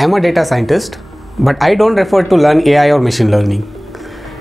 I am a data scientist, but I don't refer to learn AI or machine learning.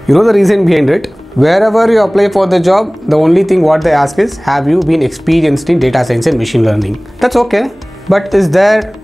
You know the reason behind it? Wherever you apply for the job, the only thing what they ask is have you been experienced in data science and machine learning? That's okay. But is there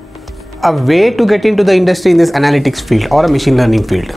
a way to get into the industry in this analytics field or a machine learning field?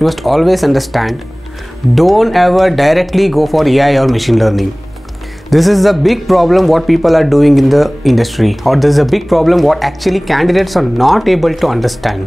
You must always understand don't ever directly go for AI or machine learning. This is the big problem what people are doing in the industry, or this is a big problem what actually candidates are not able to understand.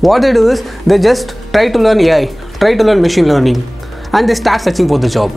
What they do is they just try to learn AI, try to learn machine learning, and they start searching for the job.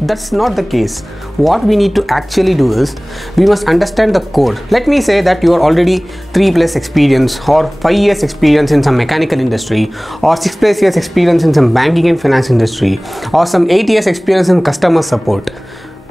That's not the case. What we need to actually do is we must understand the code. Let me say that you are already 3 plus experience or 5 years experience in some mechanical industry or 6 plus years experience in some banking and finance industry or some 8 years experience in customer support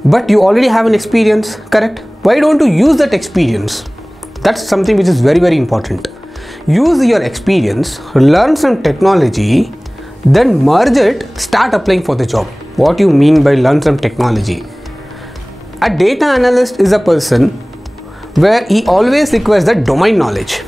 but you already have an experience correct? Why don't you use that experience? That's something which is very very important. Use your experience learn some technology then merge it start applying for the job. What you mean by learn some technology? A data analyst is a person where he always requires that domain knowledge.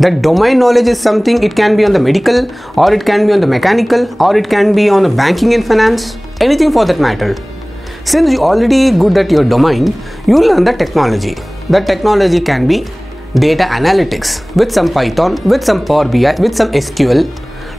That domain knowledge is something it can be on the medical or it can be on the mechanical or it can be on the banking and finance anything for that matter since you already good at your domain you learn the technology. That technology can be data analytics with some python with some power bi with some sql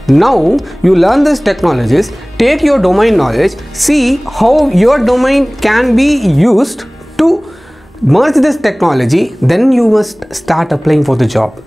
now you learn these technologies take your domain knowledge see how your domain can be used to merge this technology then you must start applying for the job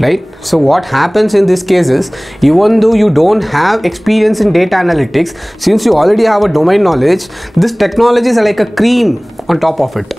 right? So what happens in this case is even though you don't have experience in data analytics since you already have a domain knowledge this technology is like a cream on top of it.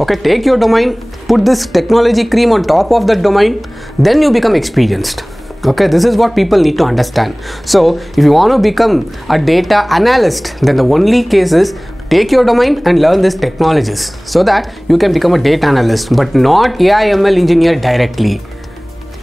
Okay take your domain put this technology cream on top of that domain then you become experienced. Okay this is what people need to understand. So if you want to become a data analyst then the only case is take your domain and learn these technologies so that you can become a data analyst but not AI ML engineer directly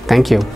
Thank you.